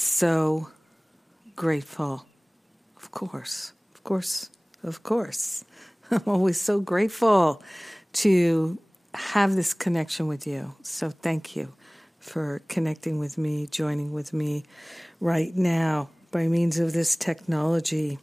so grateful. Of course. Of course. Of course. I'm always so grateful to have this connection with you. So thank you for connecting with me, joining with me right now by means of this technology.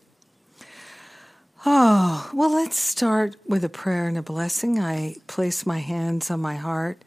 Oh, well, let's start with a prayer and a blessing. I place my hands on my heart,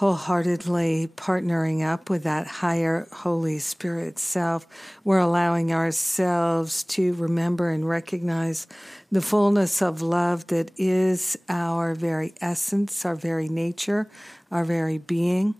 wholeheartedly partnering up with that higher Holy Spirit self. We're allowing ourselves to remember and recognize the fullness of love that is our very essence, our very nature, our very being.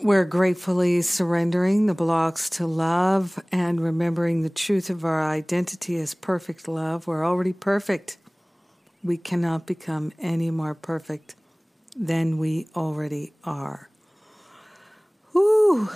We're gratefully surrendering the blocks to love and remembering the truth of our identity as perfect love. We're already perfect. We cannot become any more perfect than we already are. Whew,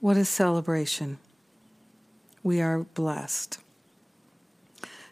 what a celebration. We are blessed.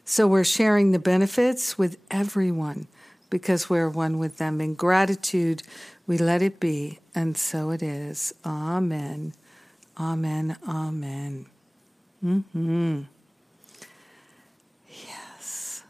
So we're sharing the benefits with everyone because we're one with them. In gratitude, we let it be, and so it is. Amen. Amen. Amen. Hmm. Yes.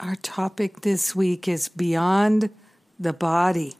Our topic this week is beyond the body.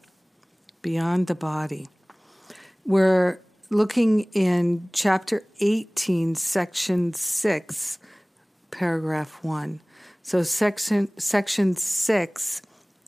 Beyond the body. We're looking in chapter 18, section 6, paragraph 1. So section section 6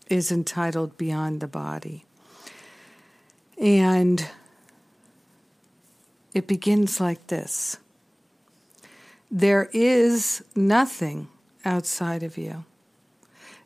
is entitled Beyond the Body. And it begins like this There is nothing outside of you.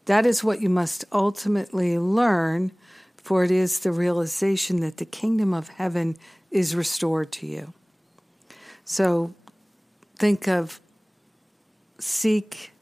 That is what you must ultimately learn, for it is the realization that the kingdom of heaven is restored to you. So think of seek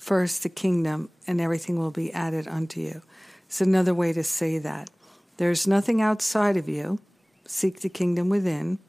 first the kingdom, and everything will be added unto you. It's another way to say that. There's nothing outside of you. Seek the kingdom within.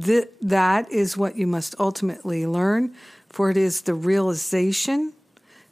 Th- that is what you must ultimately learn, for it is the realization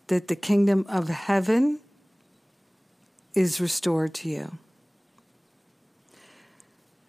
that the kingdom of heaven is restored to you.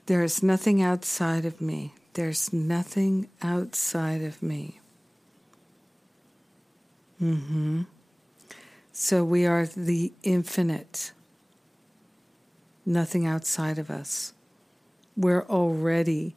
There is nothing outside of me. There's nothing outside of me. Mm-hmm. So we are the infinite, nothing outside of us. We're already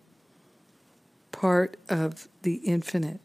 part of the infinite.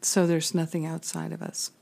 So there's nothing outside of us.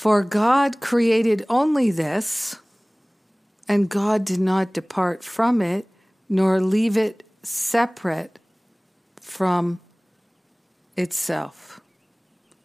For God created only this, and God did not depart from it, nor leave it separate from itself.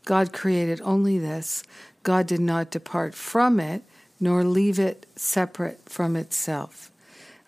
God created only this. God did not depart from it, nor leave it separate from itself.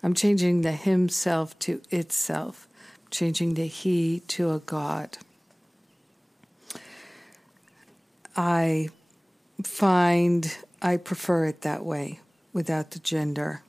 I'm changing the himself to itself, I'm changing the he to a God. I find I prefer it that way without the gender.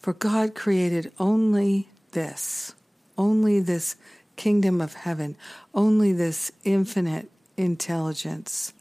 For God created only this, only this kingdom of heaven, only this infinite intelligence.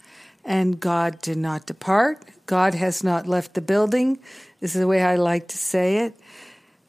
And God did not depart. God has not left the building, this is the way I like to say it,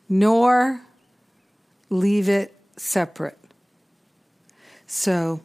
nor leave it separate. So,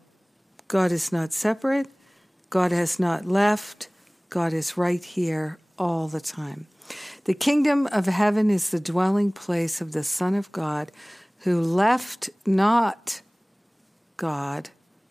God is not separate, God has not left, God is right here all the time. The kingdom of heaven is the dwelling place of the Son of God who left not God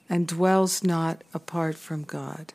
and dwells not apart from God.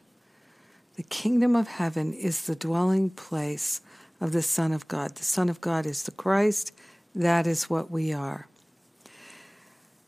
The kingdom of heaven is the dwelling place of the Son of God. The Son of God is the Christ. That is what we are.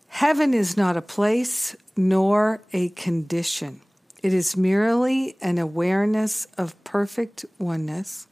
Heaven is not a place nor a condition. It is merely an awareness of perfect oneness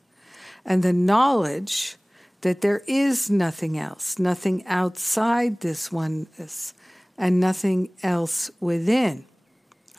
and the knowledge that there is nothing else, nothing outside this oneness, and nothing else within.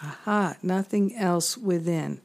Aha, nothing else within.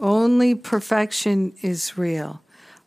Only perfection is real.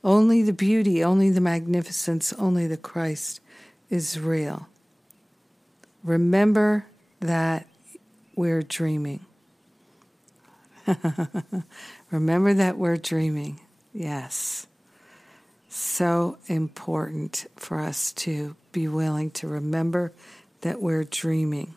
Only the beauty, only the magnificence, only the Christ is real. Remember that we're dreaming. Remember that we're dreaming. Yes. So important for us to be willing to remember that we're dreaming.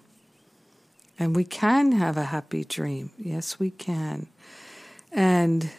And we can have a happy dream. Yes, we can. And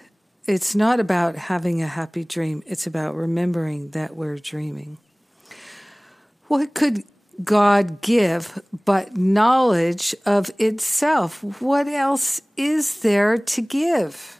it's not about having a happy dream, it's about remembering that we're dreaming. What could God give but knowledge of itself? What else is there to give?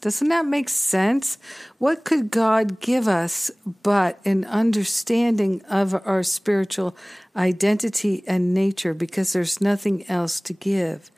Doesn't that make sense? What could God give us but an understanding of our spiritual identity and nature because there's nothing else to give?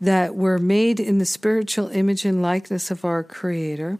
That we're made in the spiritual image and likeness of our Creator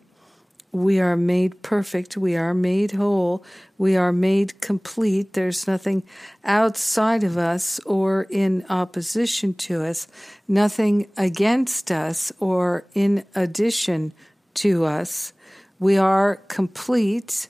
we are made perfect, we are made whole, we are made complete. There's nothing outside of us or in opposition to us, nothing against us or in addition to us. We are complete,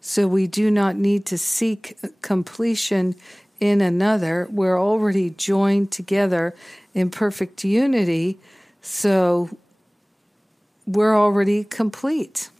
so we do not need to seek completion in another. We're already joined together in perfect unity, so we're already complete.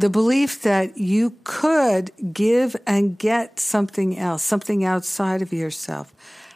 The belief that you could give and get something else, something outside of yourself,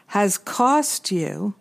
has cost you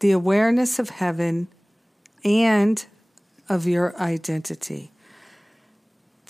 the awareness of heaven and of your identity.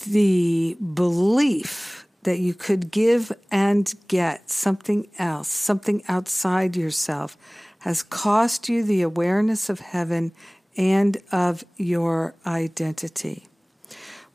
The belief that you could give and get something else, something outside yourself, has cost you the awareness of heaven and of your identity.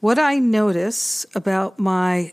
What I notice about my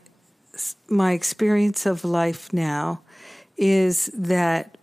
my experience of life now is that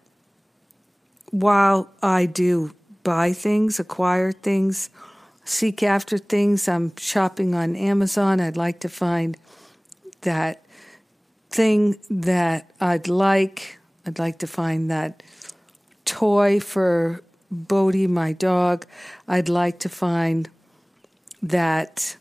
while I do buy things, acquire things, seek after things, I'm shopping on Amazon. I'd like to find that thing that I'd like. I'd like to find that toy for Bodhi, my dog. I'd like to find that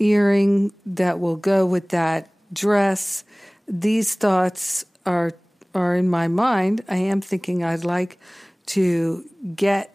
earring that will go with that dress. These thoughts are are in my mind. I am thinking I'd like to get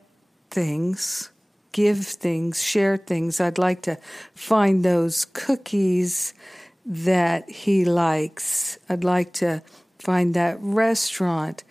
things, give things, share things. I'd like to find those cookies that he likes. I'd like to find that restaurant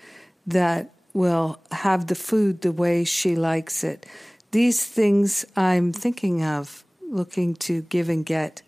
that will have the food the way she likes it. These things I'm thinking of looking to give and get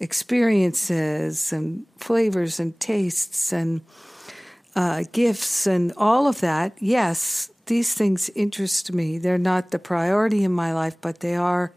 experiences and flavors and tastes and uh, gifts and all of that, yes, these things interest me. They're not the priority in my life, but they are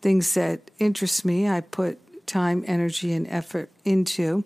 things that interest me. I put time, energy, and effort into.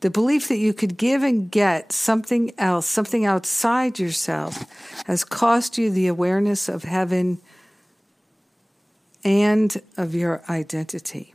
The belief that you could give and get something else, something outside yourself, has cost you the awareness of heaven and of your identity.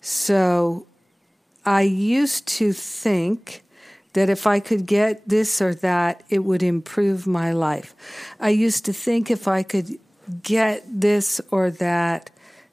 So I used to think that if I could get this or that, it would improve my life. I used to think if I could get this or that,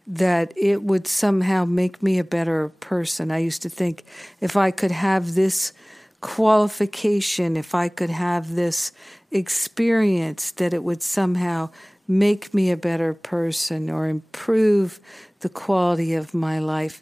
that it would somehow make me a better person. I used to think if I could have this qualification, if I could have this experience, that it would somehow make me a better person or improve the quality of my life.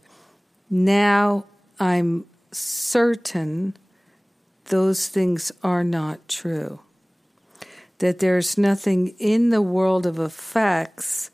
Now I'm certain those things are not true. that there's nothing in the world of effects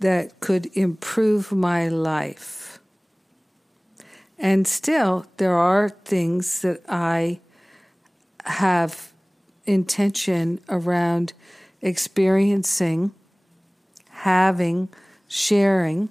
that could improve my life. And still, there are things that I have intention around experiencing, having, sharing.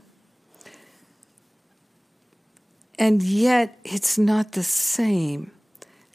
And yet, it's not the same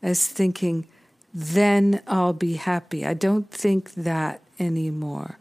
as thinking, then I'll be happy. I don't think that anymore.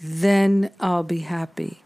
Then I'll be happy.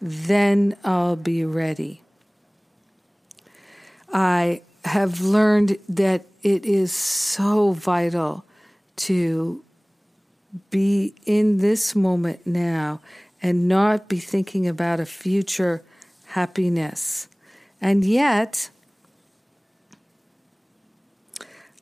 Then I'll be ready. I have learned that it is so vital to be in this moment now and not be thinking about a future happiness. And yet,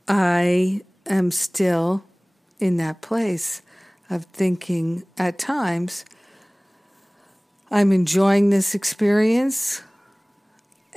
I am still in that place of thinking at times, I'm enjoying this experience,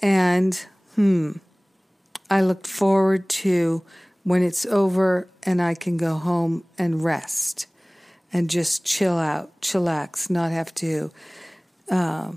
and hmm, I look forward to when it's over and I can go home and rest and just chill out, chillax, not have to uh,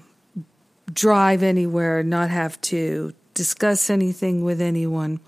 drive anywhere, not have to discuss anything with anyone.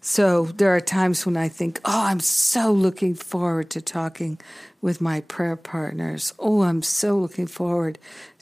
So there are times when I think, oh, I'm so looking forward to talking with my prayer partners. Oh, I'm so looking forward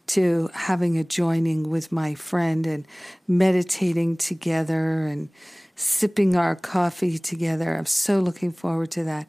to having a joining with my friend and meditating together and sipping our coffee together. I'm so looking forward to that.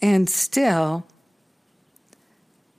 And still,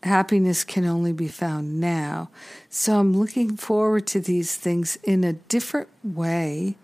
happiness can only be found now. So I'm looking forward to these things in a different way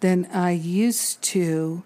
than I used to,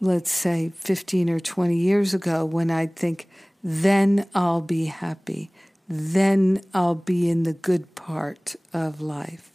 let's say 15 or 20 years ago, when I'd think, then I'll be happy then I'll be in the good part of life.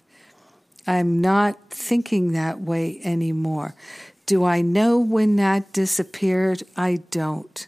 I'm not thinking that way anymore. Do I know when that disappeared? I don't.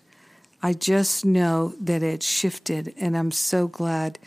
I just know that it shifted, and I'm so glad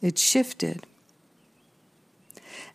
it shifted.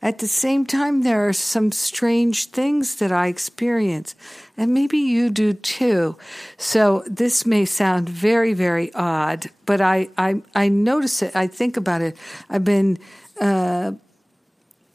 At the same time, there are some strange things that I experience, and maybe you do too. So this may sound very, very odd, but I, I, I notice it. I think about it. I've been, uh,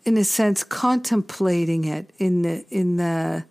in a sense, contemplating it in the in the.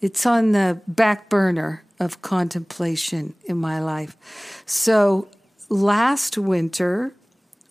It's on the back burner of contemplation in my life. So last winter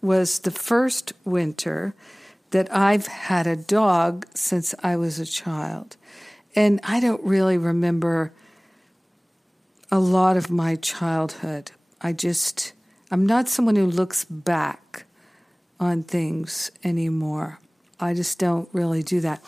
was the first winter that I've had a dog since I was a child. And I don't really remember a lot of my childhood. I just, I'm not someone who looks back on things anymore. I just don't really do that.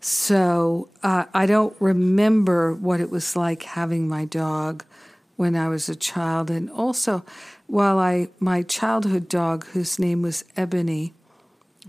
So uh, I don't remember what it was like having my dog when I was a child. And also, while I, my childhood dog, whose name was Ebony,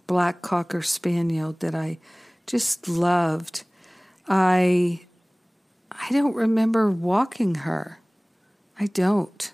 black cocker spaniel that I just loved. I I don't remember walking her. I don't.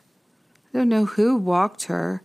I don't know who walked her.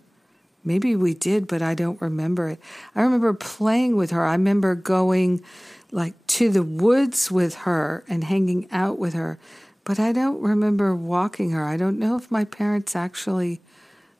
Maybe we did, but I don't remember it. I remember playing with her. I remember going like to the woods with her and hanging out with her, but I don't remember walking her. I don't know if my parents actually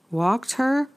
walked her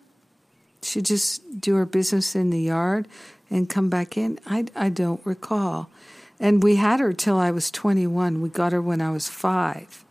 she'd just do her business in the yard and come back in. I, I don't recall. And we had her till I was 21. We got her when I was five.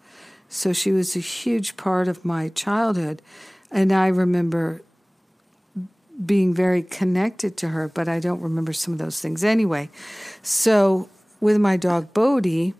So she was a huge part of my childhood. And I remember being very connected to her, but I don't remember some of those things anyway. So with my dog Bodhi,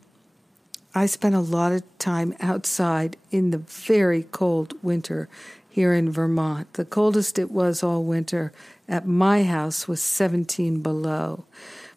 I spent a lot of time outside in the very cold winter here in Vermont. The coldest it was all winter at my house was 17 below.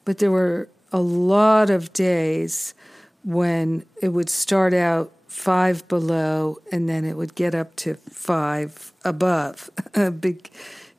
But there were a lot of days when it would start out five below and then it would get up to five above, a big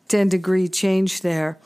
10 degree change there.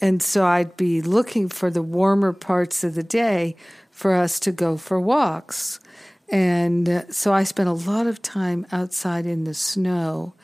And so I'd be looking for the warmer parts of the day for us to go for walks. And uh, so I spent a lot of time outside in the snow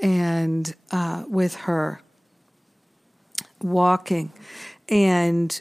and uh, with her walking. And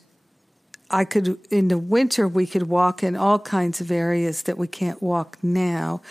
I could, in the winter, we could walk in all kinds of areas that we can't walk now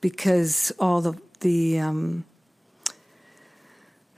because all the the um,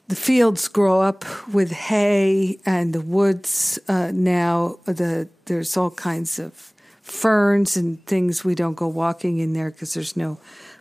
the fields grow up with hay, and the woods uh, now the there's all kinds of ferns and things. We don't go walking in there because there's no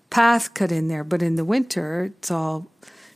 path cut in there. But in the winter, it's all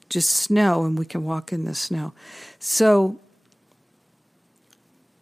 just snow, and we can walk in the snow. So,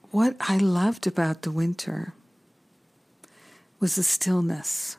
what I loved about the winter was the stillness.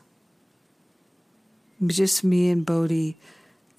Just me and Bodhi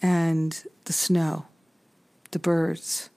and the snow the birds.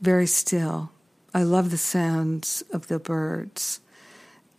Very still. I love the sounds of the birds.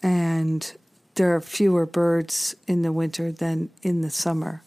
And there are fewer birds in the winter than in the summer,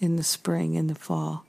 in the spring, in the fall.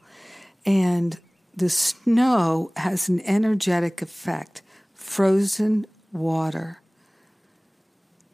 And the snow has an energetic effect. Frozen water.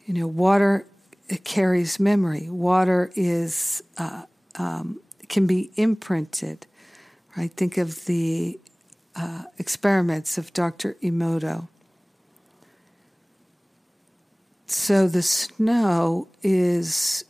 You know, water carries memory. Water is uh, um, can be imprinted Right? Think of the uh, experiments of Dr. Emoto. So the snow is,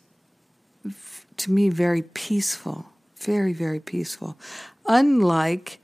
to me, very peaceful, very, very peaceful. Unlike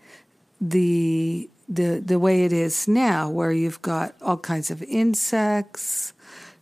the the the way it is now, where you've got all kinds of insects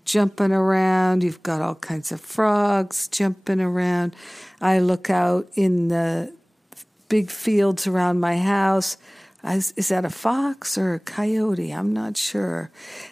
jumping around, you've got all kinds of frogs jumping around. I look out in the big fields around my house. Is, is, that a fox or a coyote? I'm not sure.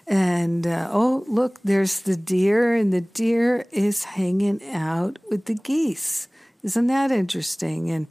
And uh, oh, look, there's the deer, and the deer is hanging out with the geese. Isn't that interesting? And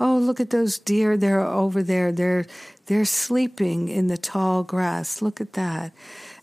oh, look at those deer. They're over there. They're they're sleeping in the tall grass. Look at that.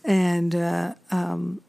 And uh, um,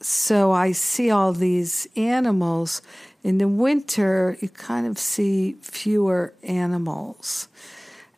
so I see all these animals in the winter, you kind of see fewer animals.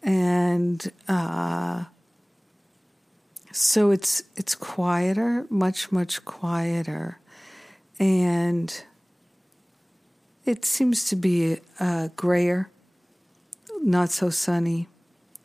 And uh, so it's it's quieter, much much quieter, and it seems to be uh, grayer, not so sunny.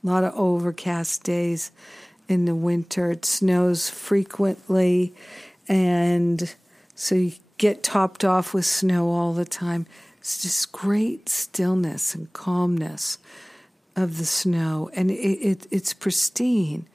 A lot of overcast days in the winter. It snows frequently, and so you get topped off with snow all the time. It's just great stillness and calmness of the snow, and it, it, it's pristine.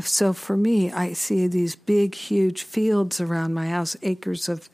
So for me, I see these big, huge fields around my house, acres of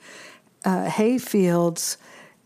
uh, hay fields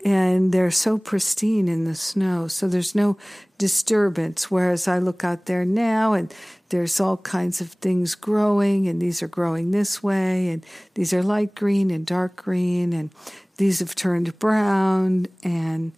and they're so pristine in the snow. So there's no disturbance. Whereas I look out there now and there's all kinds of things growing, and these are growing this way, and these are light green and dark green, and these have turned brown, and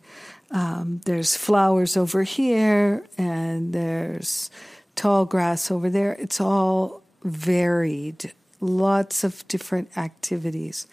um, there's flowers over here, and there's tall grass over there. It's all varied, lots of different activities.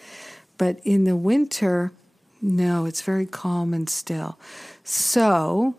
But in the winter, no, it's very calm and still. So,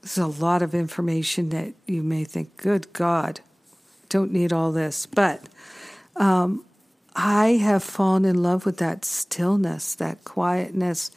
there's a lot of information that you may think, good God, don't need all this. But um, I have fallen in love with that stillness, that quietness.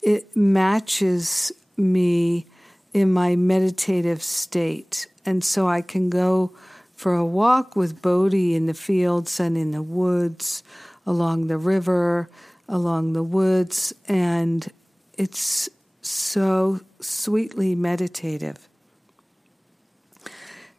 It matches me in my meditative state. And so I can go for a walk with Bodhi in the fields and in the woods, along the river, along the woods, and it's so sweetly meditative.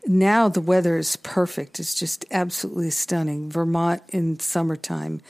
Now the weather is perfect. It's just absolutely stunning. Vermont in summertime.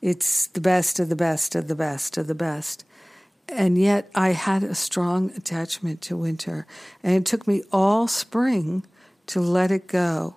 It's the best of the best of the best of the best. And yet I had a strong attachment to winter. And it took me all spring to let it go.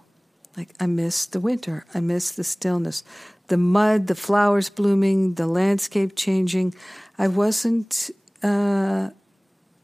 Like I miss the winter. I miss the stillness the mud, the flowers blooming, the landscape changing. I wasn't uh,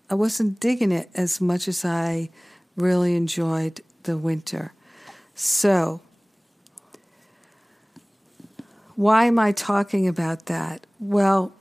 I wasn't digging it as much as I really enjoyed the winter. So, why am I talking about that? Well,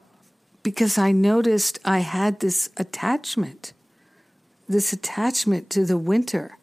because I noticed I had this attachment, this attachment to the winter.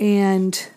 And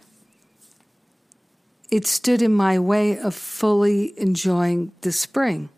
it stood in my way of fully enjoying the spring.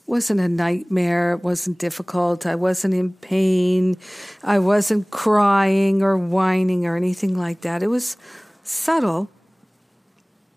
It wasn't a nightmare, it wasn't difficult, I wasn't in pain, I wasn't crying or whining or anything like that. It was subtle,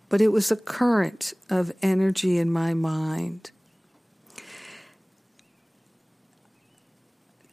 but it was a current of energy in my mind.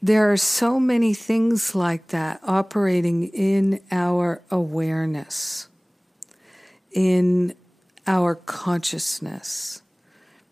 There are so many things like that operating in our awareness, in our consciousness.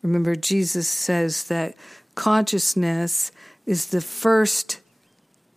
Remember, Jesus says that consciousness is the first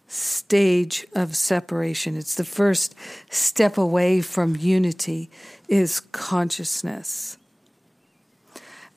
stage of separation. It's the first step away from unity is consciousness.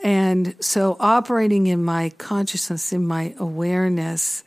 And so operating in my consciousness, in my awareness,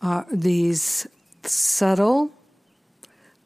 are these subtle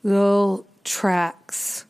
little tracks.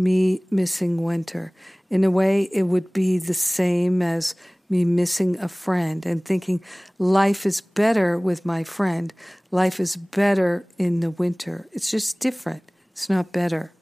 Me missing winter. In a way, it would be the same as me missing a friend and thinking life is better with my friend. Life is better in the winter. It's just different. It's not better.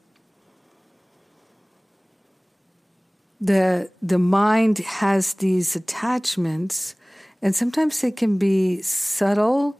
The the mind has these attachments and sometimes they can be subtle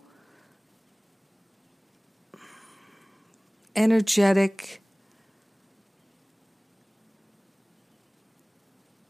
energetic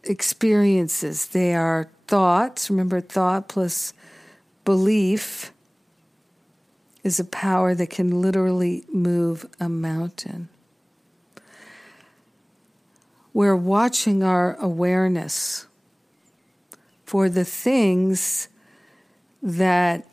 experiences. They are thoughts. Remember, thought plus belief is a power that can literally move a mountain. We're watching our awareness for the things that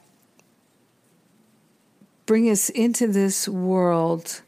bring us into this world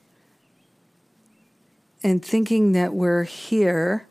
and thinking that we're here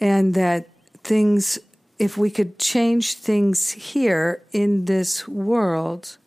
and that things, if we could change things here in this world,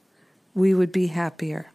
we would be happier.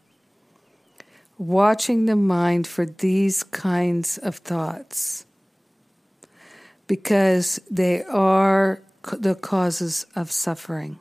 Watching the mind for these kinds of thoughts because they are the causes of suffering.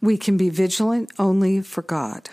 We can be vigilant only for God.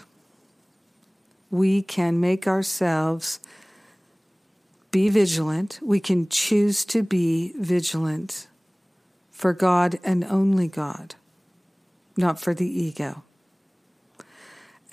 We can make ourselves be vigilant. We can choose to be vigilant for God and only God, not for the ego.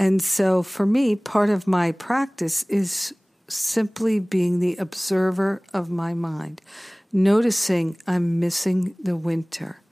And so for me, part of my practice is simply being the observer of my mind, noticing I'm missing the winter,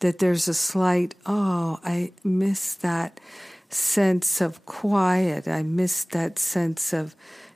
that there's a slight, oh, I miss that sense of quiet. I miss that sense of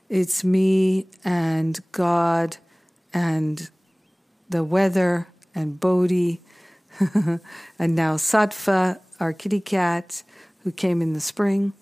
it's me and God and the weather and Bodhi and now Sattva, our kitty cat who came in the spring.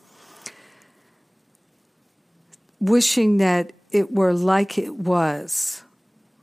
Wishing that it were like it was,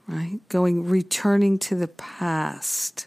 right? Going, returning to the past.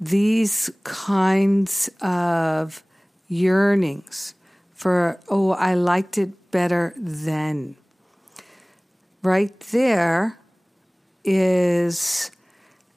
These kinds of yearnings for, oh, I liked it better then right there is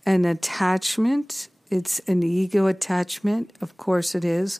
an attachment. It's an ego attachment, of course it is.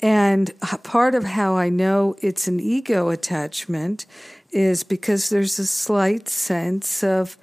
And part of how I know it's an ego attachment is because there's a slight sense of,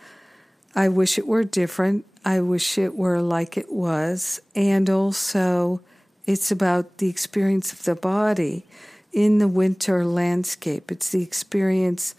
I wish it were different. I wish it were like it was. And also, it's about the experience of the body in the winter landscape. It's the experience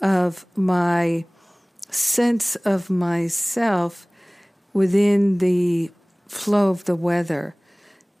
of my sense of myself within the flow of the weather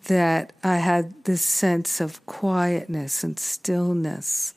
that I had this sense of quietness and stillness.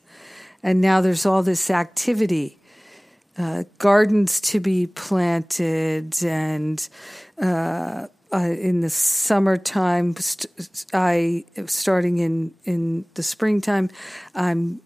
And now there's all this activity, uh, gardens to be planted, and uh, uh, in the summertime, st- I starting in in the springtime, I'm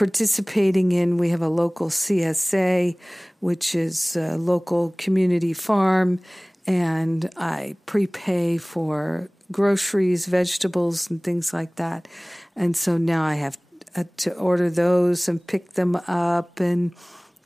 participating in. We have a local CSA, which is a local community farm, and I prepay for groceries, vegetables, and things like that. And so now I have uh, to order those and pick them up and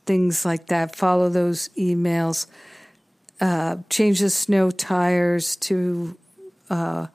things like that. Follow those emails uh, change the snow tires to uh,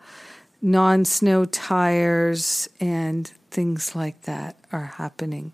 non snow tires, and things like that are happening.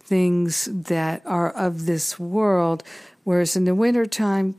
Things that are of this world. Whereas in the wintertime,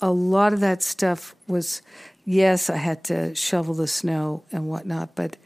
a lot of that stuff was, yes, I had to shovel the snow and whatnot, but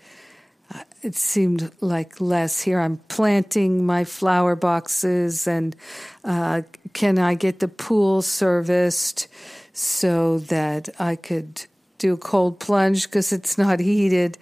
uh, it seemed like less. Here I'm planting my flower boxes, and uh, can I get the pool serviced so that I could do a cold plunge because it's not heated.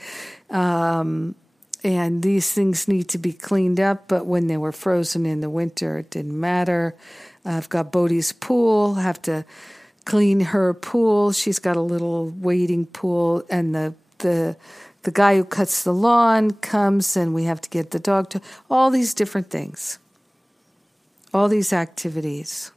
Um, and these things need to be cleaned up, but when they were frozen in the winter, it didn't matter. I've got Bodhi's pool, have to clean her pool. She's got a little waiting pool, and the the the guy who cuts the lawn comes, and we have to get the dog to all these different things, all these activities.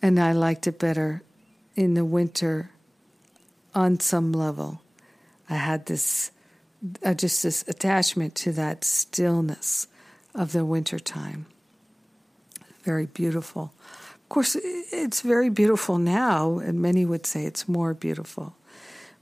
And I liked it better in the winter on some level. I had this, uh, just this attachment to that stillness of the winter time. Very beautiful. Of course, it's very beautiful now, and many would say it's more beautiful.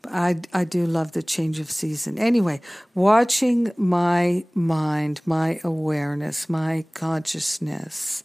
But I, I do love the change of season. Anyway, watching my mind, my awareness, my consciousness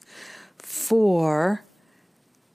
for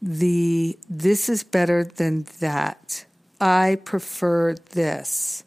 the this is better than that. I prefer this.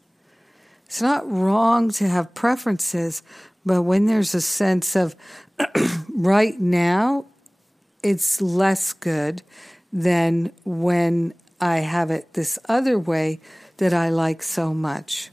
It's not wrong to have preferences, but when there's a sense of right now, it's less good than when I have it this other way that I like so much.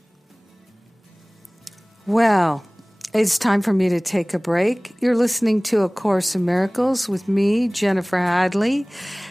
Well, it's time for me to take a break. You're listening to A Course in Miracles with me, Jennifer Hadley,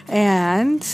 and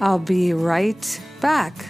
I'll be right back.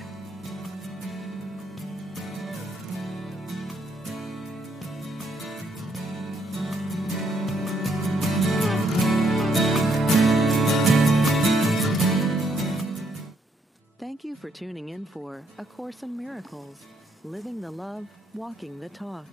Tuning in for A Course in Miracles Living the Love, Walking the Talk.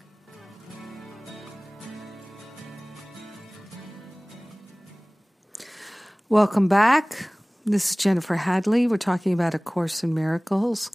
Welcome back. This is Jennifer Hadley. We're talking about A Course in Miracles.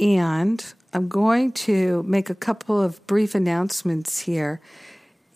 And I'm going to make a couple of brief announcements here.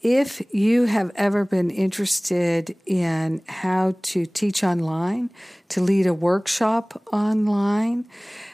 If you have ever been interested in how to teach online, to lead a workshop online,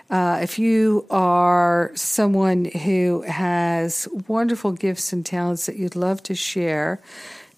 uh, if you are someone who has wonderful gifts and talents that you'd love to share,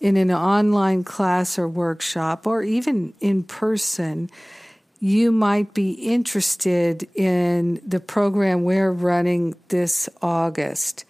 in an online class or workshop, or even in person, you might be interested in the program we're running this August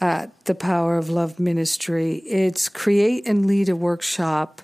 at the Power of Love Ministry. It's Create and Lead a Workshop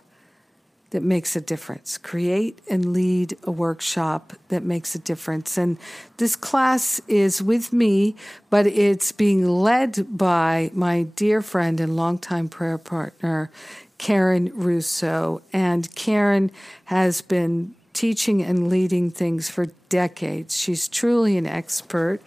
that makes a difference. Create and lead a workshop that makes a difference. And this class is with me, but it's being led by my dear friend and longtime prayer partner, Karen Russo. And Karen has been teaching and leading things for decades. She's truly an expert,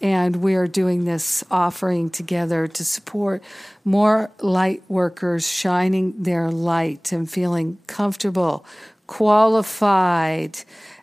and we are doing this offering together to support more light workers shining their light and feeling comfortable, qualified,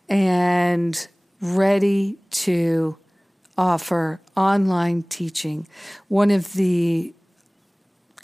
and ready to offer online teaching. One of the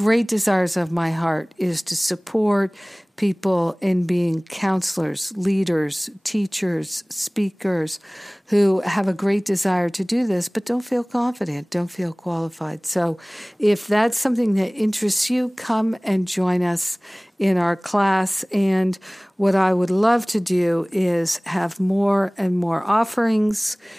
great desires of my heart is to support people in being counselors, leaders, teachers, speakers who have a great desire to do this but don't feel confident, don't feel qualified. So, if that's something that interests you, come and join us in our class. And what I would love to do is have more and more offerings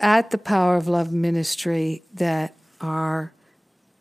at the Power of Love Ministry that are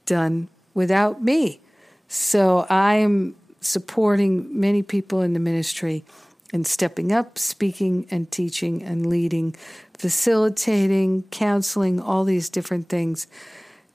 done without me. So I am supporting many people in the ministry and stepping up, speaking and teaching and leading, facilitating, counseling, all these different things.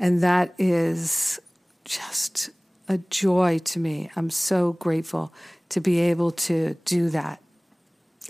And that is just a joy to me. I'm so grateful to be able to do that.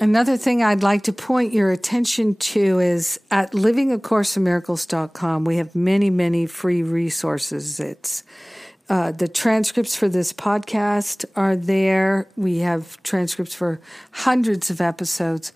Another thing I'd like to point your attention to is at livingacourseinmiracles.com, we have many, many free resources. It's uh, the transcripts for this podcast are there. We have transcripts for hundreds of episodes.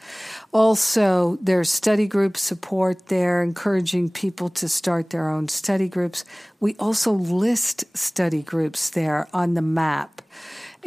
Also, there's study group support there, encouraging people to start their own study groups. We also list study groups there on the map.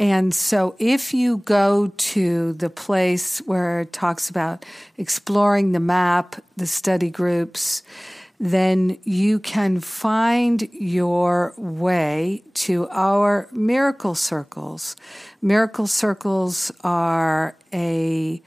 And so if you go to the place where it talks about exploring the map, the study groups, then you can find your way to our miracle circles. Miracle circles are a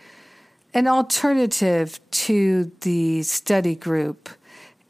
an alternative to the study group.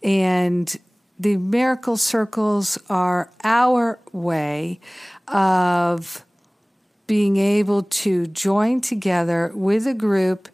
And the miracle circles are our way of being able to join together with a group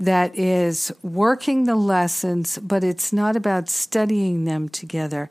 that is working the lessons, but it's not about studying them together.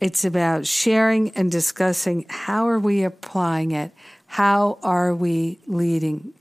It's about sharing and discussing how are we applying it? How are we leading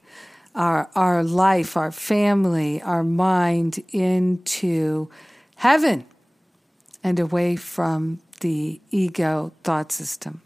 our, our life, our family, our mind into heaven and away from the ego thought system?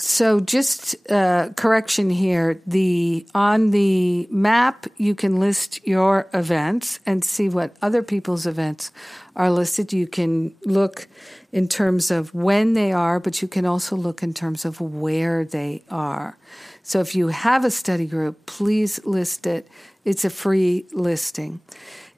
So, just uh, correction here: the on the map you can list your events and see what other people's events are listed. You can look in terms of when they are, but you can also look in terms of where they are. So, if you have a study group, please list it. It's a free listing.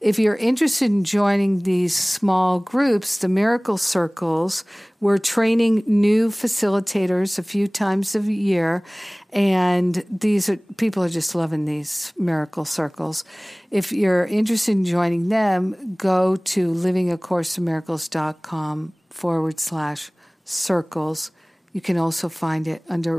If you're interested in joining these small groups, the Miracle Circles, we're training new facilitators a few times a year, and these are, people are just loving these Miracle Circles. If you're interested in joining them, go to livingacourseofmiracles.com forward slash circles. You can also find it under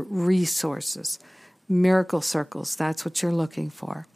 resources. Miracle Circles, that's what you're looking for.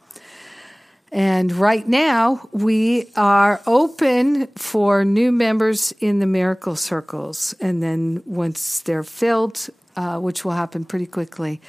And right now, we are open for new members in the Miracle Circles. And then once they're filled, uh, which will happen pretty quickly,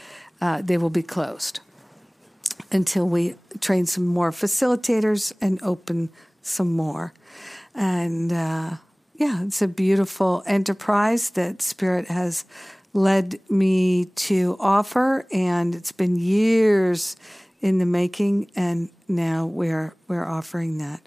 uh, they will be closed until we train some more facilitators and open some more. And uh, yeah, it's a beautiful enterprise that Spirit has led me to offer. And it's been years in the making, and now we're we're offering that.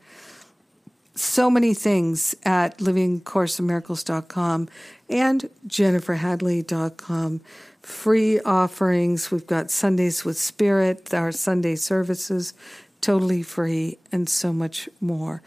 So many things at livingcourseofmiracles.com and jenniferhadley.com. Free offerings. We've got Sundays with Spirit, our Sunday services, totally free, and so much more.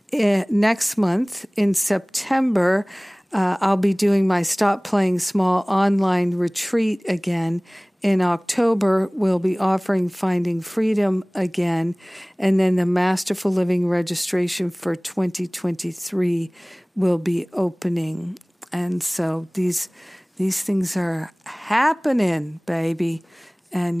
Uh, next month in September, uh, I'll be doing my Stop Playing Small online retreat again in October, we'll be offering Finding Freedom again, and then the Masterful Living registration for 2023 will be opening. And so these these things are happening, baby, and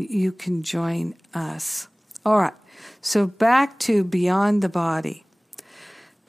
you can join us. All right. So back to Beyond the Body.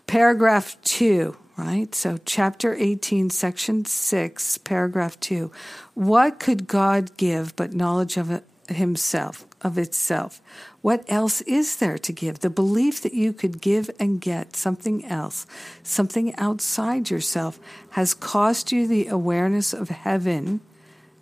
Paragraph 2 right? So, chapter 18, section 6, paragraph 2. What could God give but knowledge of himself, of itself? What else is there to give? The belief that you could give and get something else, something outside yourself, has cost you the awareness of heaven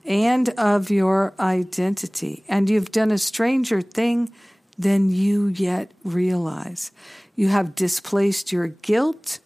and of your identity. And you've done a stranger thing than you yet realize. You have displaced your guilt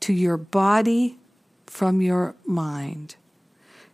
to your body from your mind.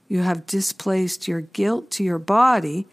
You have displaced your guilt to your body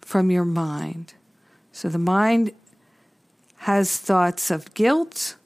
from your mind. So the mind has thoughts of guilt.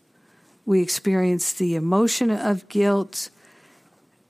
We experience the emotion of guilt,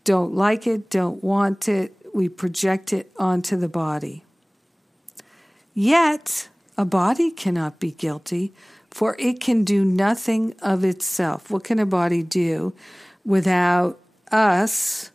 don't like it, don't want it. We project it onto the body. Yet, a body cannot be guilty for it can do nothing of itself. What can a body do without us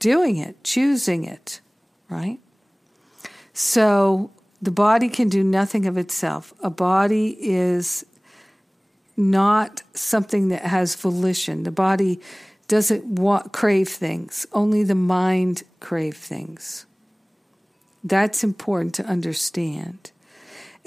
doing it, choosing it, right? So the body can do nothing of itself. A body is not something that has volition. The body doesn't want, crave things, only the mind crave things. That's important to understand.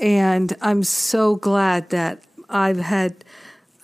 And I'm so glad that I've had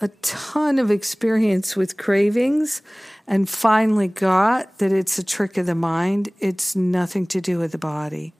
a ton of experience with cravings and finally got that it's a trick of the mind. It's nothing to do with the body.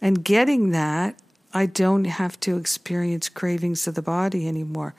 And getting that, I don't have to experience cravings of the body anymore.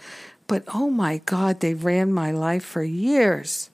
But oh my God, they ran my life for years.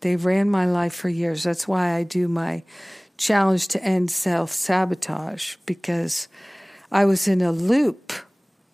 They ran my life for years. That's why I do my challenge to end self sabotage because I was in a loop.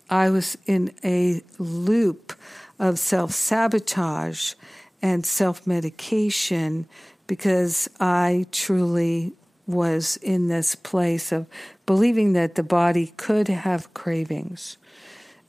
I was in a loop of self sabotage and self medication because I truly was in this place of believing that the body could have cravings.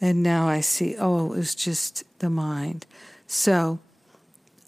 And now I see, oh, it was just the mind. So,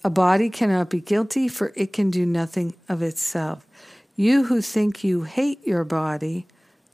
a body cannot be guilty, for it can do nothing of itself. You who think you hate your body,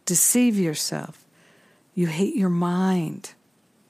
deceive yourself. You hate your mind,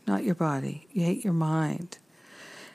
not your body. You hate your mind.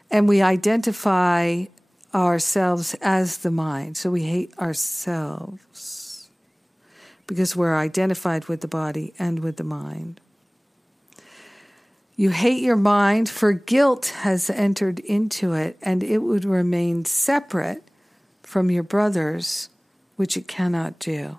And we identify ourselves as the mind. So we hate ourselves because we're identified with the body and with the mind. You hate your mind, for guilt has entered into it, and it would remain separate from your brothers, which it cannot do.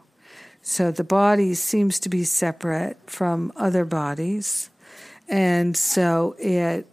So the body seems to be separate from other bodies, and so it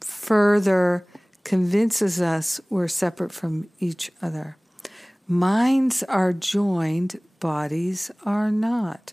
further convinces us we're separate from each other. Minds are joined, bodies are not.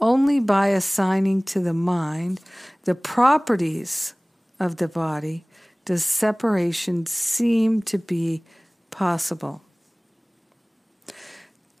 Only by assigning to the mind the properties of the body does separation seem to be possible.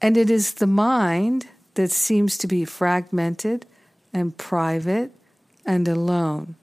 And it is the mind that seems to be fragmented and private and alone.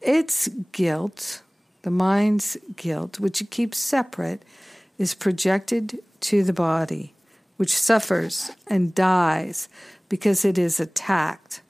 Its guilt, the mind's guilt, which it keeps separate, is projected to the body, which suffers and dies because it is attacked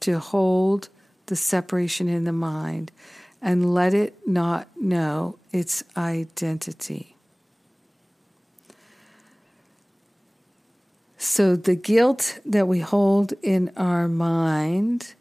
to hold the separation in the mind and let it not know its identity. So, the guilt that we hold in our mind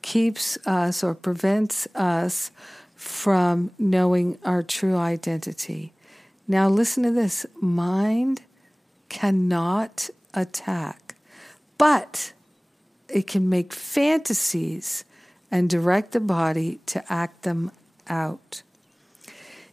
keeps us or prevents us from knowing our true identity. Now, listen to this mind cannot attack, but it can make fantasies and direct the body to act them out.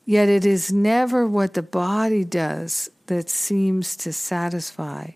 Yet it is never what the body does that seems to satisfy,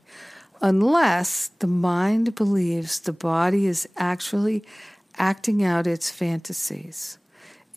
unless the mind believes the body is actually acting out its fantasies.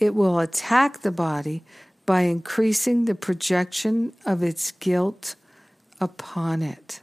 It will attack the body by increasing the projection of its guilt upon it.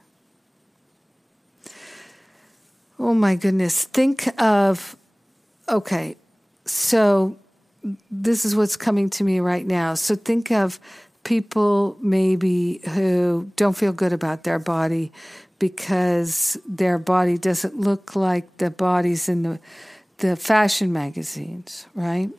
Oh my goodness. Think of, okay, so this is what's coming to me right now. So think of people maybe who don't feel good about their body because their body doesn't look like the bodies in the the fashion magazines, right?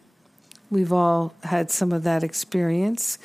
We've all had some of that experience.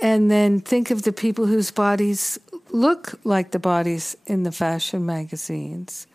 And then think of the people whose bodies look like the bodies in the fashion magazines.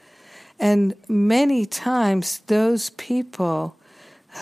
And many times, those people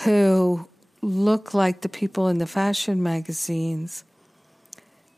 who look like the people in the fashion magazines,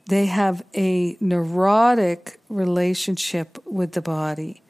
they have a neurotic relationship with the body.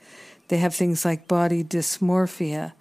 They have things like body dysmorphia,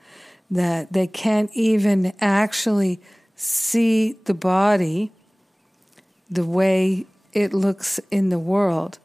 that they can't even actually see the body the way it looks in the world.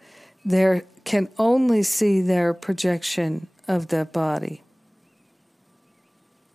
They can only see their projection of the body.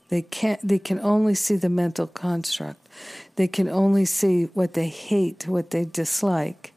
They can't they can only see the mental construct. They can only see what they hate, what they dislike.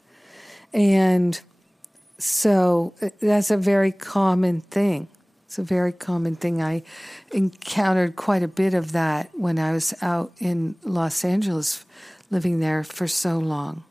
And so uh, that's a very common thing. It's a very common thing. I encountered quite a bit of that when I was out in Los Angeles, living there for so long.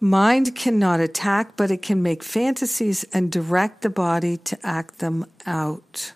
Mind cannot attack, but it can make fantasies and direct the body to act them out.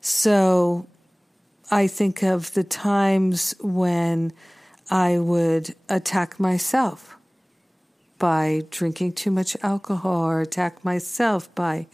So I think of the times when I would attack myself by drinking too much alcohol or attack myself by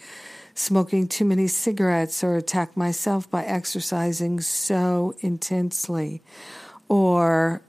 smoking too many cigarettes or attack myself by exercising so intensely or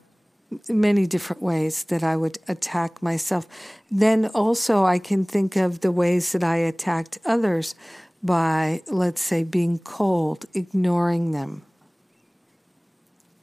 many different ways that I would attack myself. Then also, I can think of the ways that I attacked others by, let's say, being cold, ignoring them,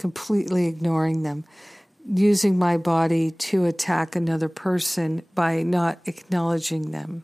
completely ignoring them using my body to attack another person by not acknowledging them.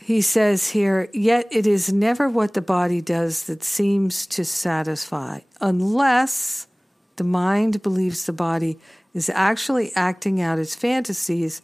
He says here, yet it is never what the body does that seems to satisfy, unless the mind believes the body is actually acting out its fantasies,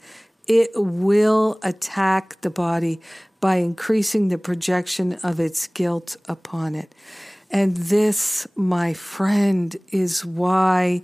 it will attack the body by increasing the projection of its guilt upon it. And this, my friend, is why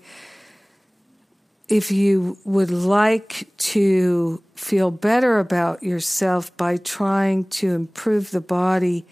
if you would like to feel better about yourself by trying to improve the body,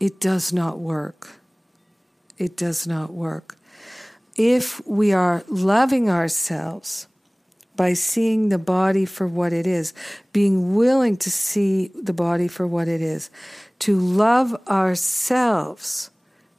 it does not work. It does not work. If we are loving ourselves by seeing the body for what it is, being willing to see the body for what it is, to love ourselves,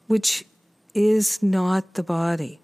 which is not the body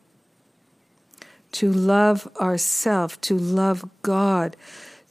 to love ourself, to love God,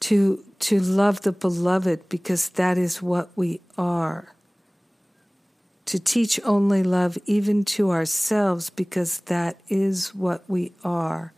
to to love the beloved because that is what we are. To teach only love even to ourselves because that is what we are.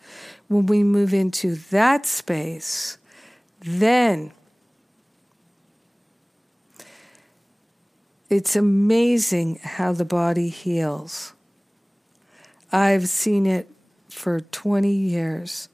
When we move into that space, then it's amazing how the body heals. I've seen it for 20 years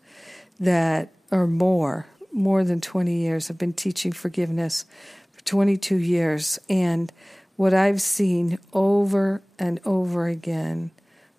that, or more, more than 20 years. I've been teaching forgiveness for 22 years. And what I've seen over and over again,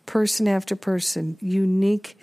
person after person, unique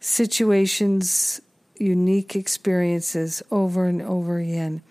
situations, unique experiences over and over again,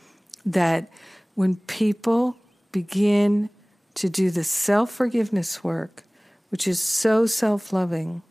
that when people begin to do the self forgiveness work, which is so self loving,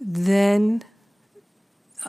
then uh,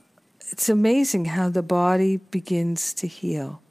it's amazing how the body begins to heal.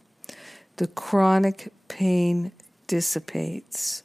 The chronic pain dissipates.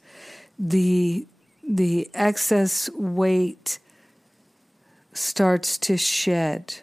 The, the excess weight starts to shed.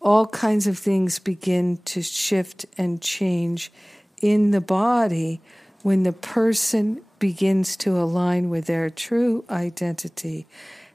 All kinds of things begin to shift and change in the body when the person begins to align with their true identity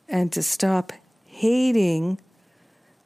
and to stop hating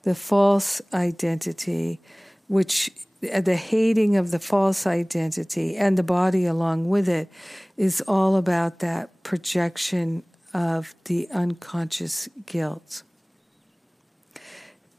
the false identity, which uh, the hating of the false identity and the body along with it is all about that projection of the unconscious guilt.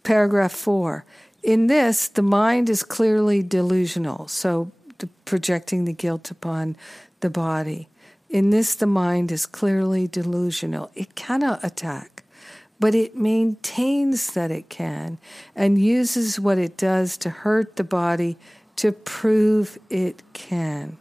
Paragraph four. In this, the mind is clearly delusional, so projecting the guilt upon the body. In this, the mind is clearly delusional. It cannot attack, but it maintains that it can and uses what it does to hurt the body to prove it can.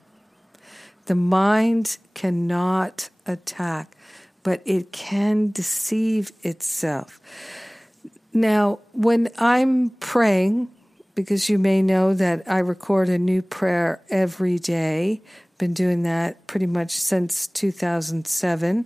The mind cannot attack, but it can deceive itself. Now, when I'm praying, because you may know that I record a new prayer every day been doing that pretty much since 2007.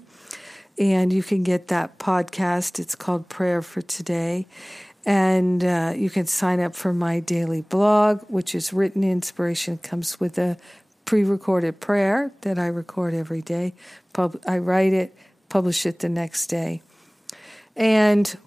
And you can get that podcast. It's called Prayer for Today. And uh, you can sign up for my daily blog, which is written inspiration. Comes with a pre recorded prayer that I record every day. Pub- I write it, publish it the next day. And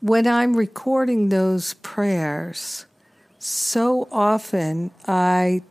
when I'm recording those prayers, so often I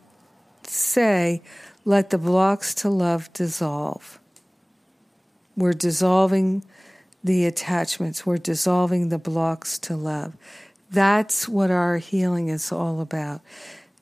say, let the blocks to love dissolve. We're dissolving the attachments, we're dissolving the blocks to love. That's what our healing is all about.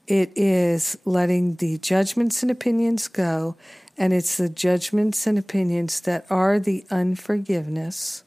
It is letting the judgments and opinions go, and it's the judgments and opinions that are the unforgiveness.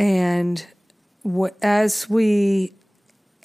And as we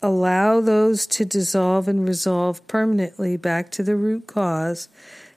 allow those to dissolve and resolve permanently back to the root cause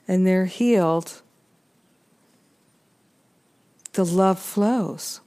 and they're healed, the love flows.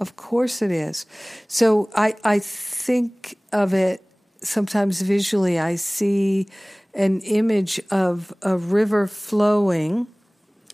Of course it is. So I, I think of it sometimes visually. I see an image of a river flowing,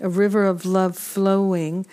a river of love flowing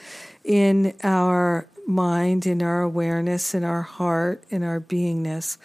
in our mind, in our awareness, in our heart, in our beingness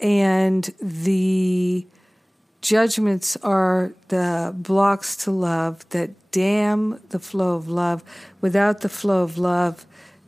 and the judgments are the blocks to love that dam the flow of love. Without the flow of love,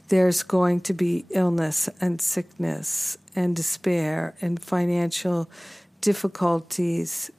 there's going to be illness and sickness and despair and financial difficulties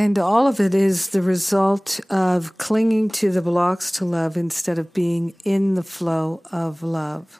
And all of it is the result of clinging to the blocks to love instead of being in the flow of love.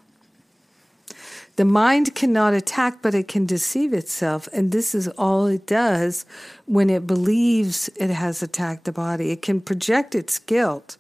The mind cannot attack, but it can deceive itself. And this is all it does when it believes it has attacked the body. It can project its guilt,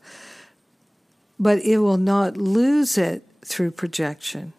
but it will not lose it through projection.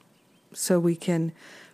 So we can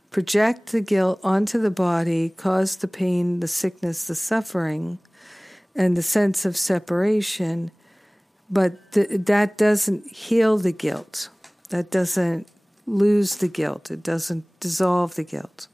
project the guilt onto the body, cause the pain, the sickness, the suffering, and the sense of separation, but th- that doesn't heal the guilt. That doesn't lose the guilt. It doesn't dissolve the guilt.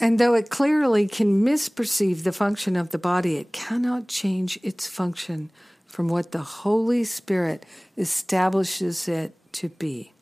And though it clearly can misperceive the function of the body, it cannot change its function from what the Holy Spirit establishes it to be.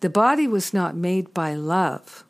The body was not made by love,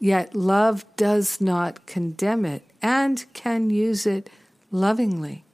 yet love does not condemn it and can use it lovingly,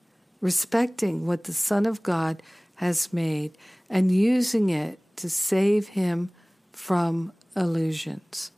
respecting what the Son of God has made and using it to save him from illusions.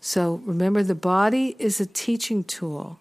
So remember, the body is a teaching tool.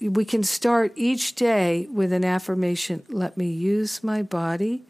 We can start each day with an affirmation let me use my body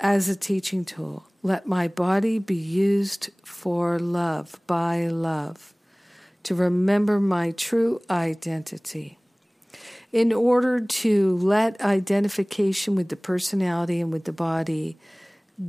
as a teaching tool. Let my body be used for love, by love, to remember my true identity in order to let identification with the personality and with the body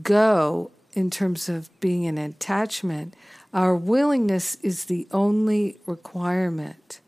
go in terms of being an attachment, our willingness is the only requirement.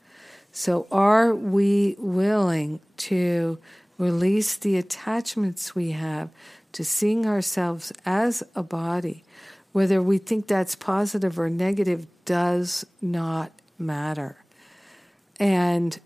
So, are we willing to release the attachments we have to seeing ourselves as a body? Whether we think that's positive or negative does not matter. And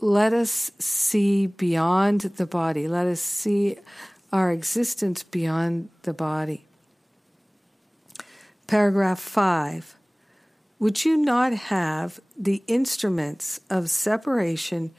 let us see beyond the body. Let us see our existence beyond the body. Paragraph 5. Would you not have the instruments of separation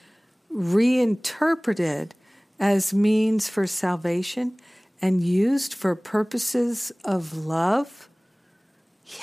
reinterpreted as means for salvation and used for purposes of love?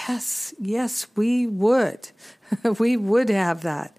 Yes, yes, we would. we would have that.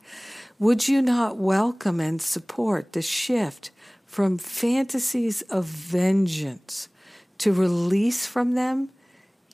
Would you not welcome and support the shift from fantasies of vengeance to release from them?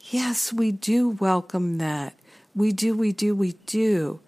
Yes, we do welcome that. We do, we do, we do.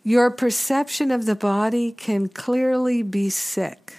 Your perception of the body can clearly be sick,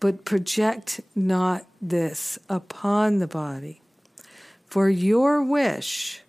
but project not this upon the body. For your wish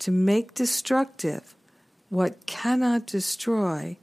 to make destructive what cannot destroy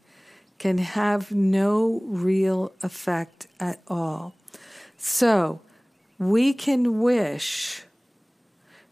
can have no real effect at all. So we can wish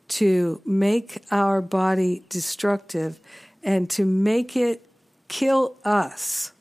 to make our body destructive and to make it kill us.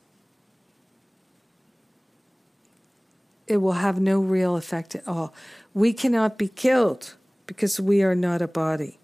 It will have no real effect at all. We cannot be killed because we are not a body.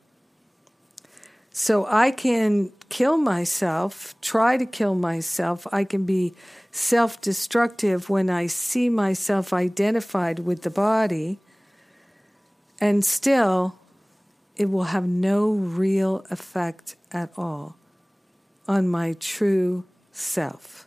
So I can kill myself, try to kill myself. I can be self destructive when I see myself identified with the body, and still it will have no real effect at all on my true self.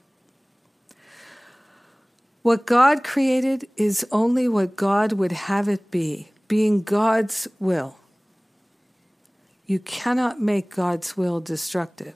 What God created is only what God would have it be, being God's will. You cannot make God's will destructive.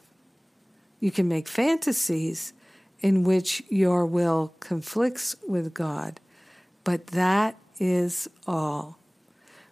You can make fantasies in which your will conflicts with God, but that is all.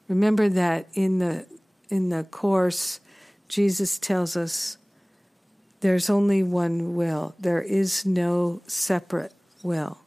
Remember that in the in the course Jesus tells us there's only one will. There is no separate will.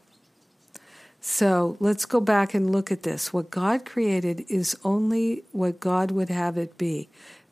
So let's go back and look at this. What God created is only what God would have it be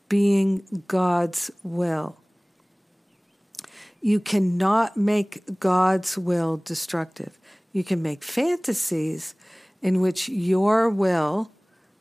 being God's will. You cannot make God's will destructive. You can make fantasies in which your will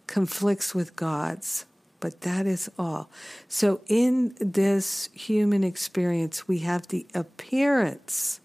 conflicts with God's, but that is all. So, in this human experience, we have the appearance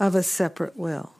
of a separate will.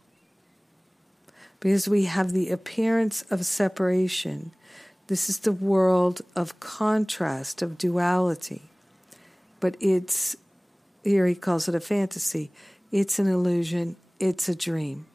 Because we have the appearance of separation this is the world of contrast, of duality. But it's here he calls it a fantasy. It's an illusion, it's a dream.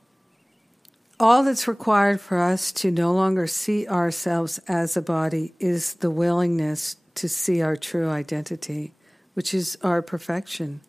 All that's required for us to no longer see ourselves as a body is the willingness to see our true identity, which is our perfection.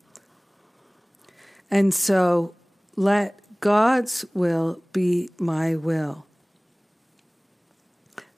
And so let God's will be my will.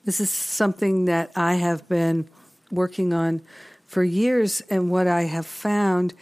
This is something that I have been working on for years, and what I have found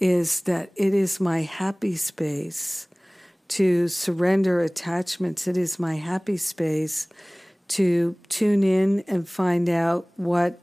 is that it is my happy space to surrender attachments. It is my happy space to tune in and find out what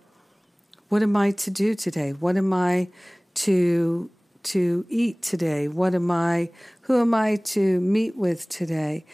what am I to do today? What am I to to eat today? What am I who am I to meet with today?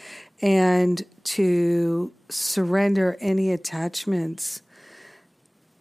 And to surrender any attachments.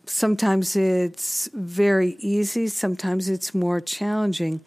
Sometimes it's very easy, sometimes it's more challenging,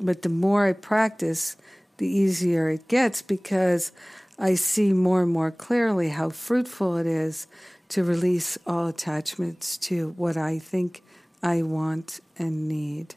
but the more I practice, the easier it gets because I see more and more clearly how fruitful it is to release all attachments to what I think I want and need,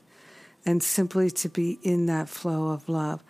and simply to be in that flow of love.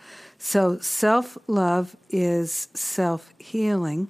So, self love is self healing,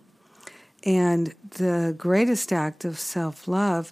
and the greatest act of self love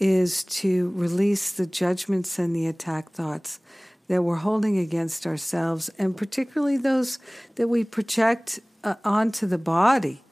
is to release the judgments and the attack thoughts that we're holding against ourselves, and particularly those that we project uh, onto the body,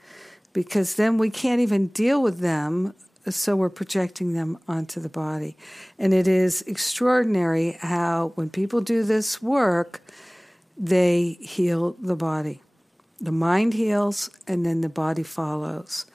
because then we can't even deal with them, so we're projecting them onto the body. And it is extraordinary how, when people do this work, they heal the body. The mind heals, and then the body follows.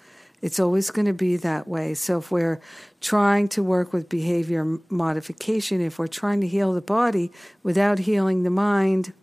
It's always going to be that way. So if we're trying to work with behavior modification, if we're trying to heal the body without healing the mind,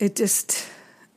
it just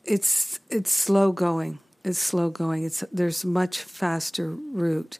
it's it's slow going. It's slow going. It's there's much faster route.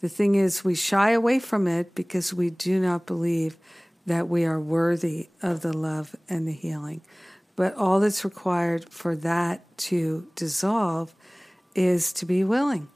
The thing is we shy away from it because we do not believe that we are worthy of the love and the healing. But all that's required for that to dissolve is to be willing.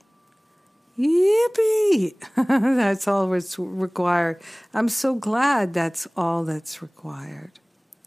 Yippee! that's all that's required. I'm so glad that's all that's required.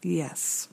Yes.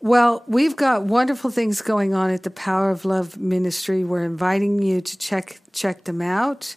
Well, we've got wonderful things going on at the Power of Love Ministry. We're inviting you to check check them out.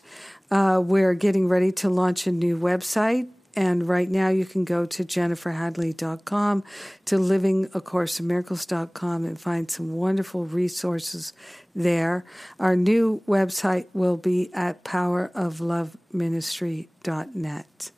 Uh, we're getting ready to launch a new website, and right now you can go to jenniferhadley.com to livingacourseinmiracles.com and find some wonderful resources there. Our new website will be at powerofloveministry.net.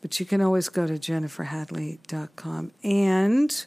But you can always go to jenniferhadley.com. And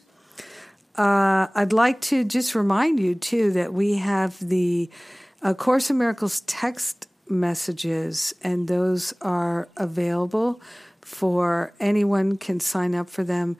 uh, I'd like to just remind you, too, that we have the uh, Course in Miracles text messages, and those are available for anyone can sign up for them.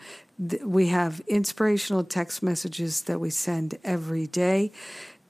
We have inspirational text messages that we send every day.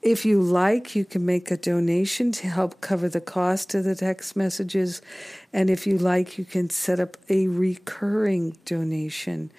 If you like, you can make a donation to help cover the cost of the text messages. And if you like, you can set up a recurring donation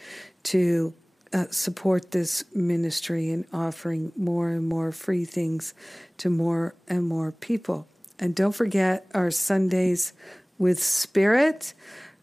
to uh, support this ministry in offering more and more free things to more and more people. And don't forget our Sundays with Spirit.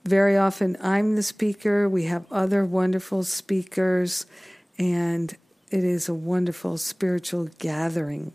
Very often I'm the speaker. We have other wonderful speakers, and it is a wonderful spiritual gathering.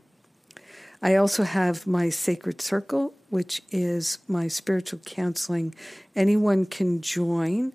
I also have my Sacred Circle, which is my spiritual counseling. Anyone can join.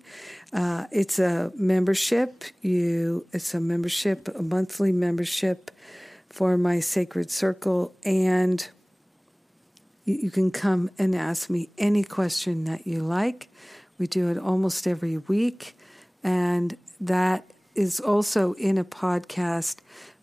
Uh, it's a membership. You, it's a membership, a monthly membership for my Sacred Circle, and you, you can come and ask me any question that you like. We do it almost every week, and that is also in a podcast,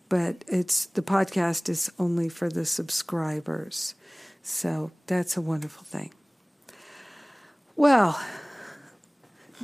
but it's the podcast is only for the subscribers. So that's a wonderful thing. Well,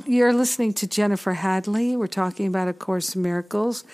you're listening to Jennifer Hadley. We're talking about A Course in Miracles.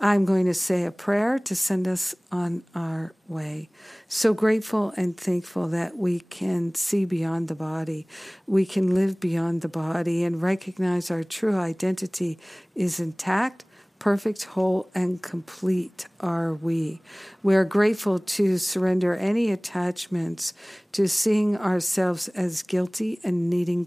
I'm going to say a prayer to send us on our way. So grateful and thankful that we can see beyond the body. We can live beyond the body and recognize our true identity is intact, Perfect, whole, and complete are we. We are grateful to surrender any attachments to seeing ourselves as guilty and needing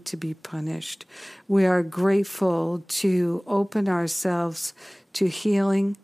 to be punished. We are grateful to open ourselves to healing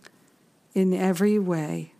in every way,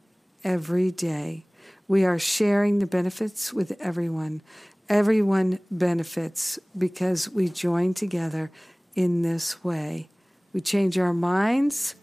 every day. We are sharing the benefits with everyone. Everyone benefits because we join together in this way. We change our minds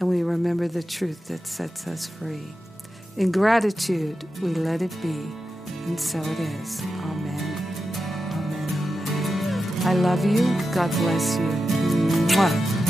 and we remember the truth that sets us free. In gratitude, we let it be, and so it is. Amen. Amen. Amen. I love you. God bless you. Mwah.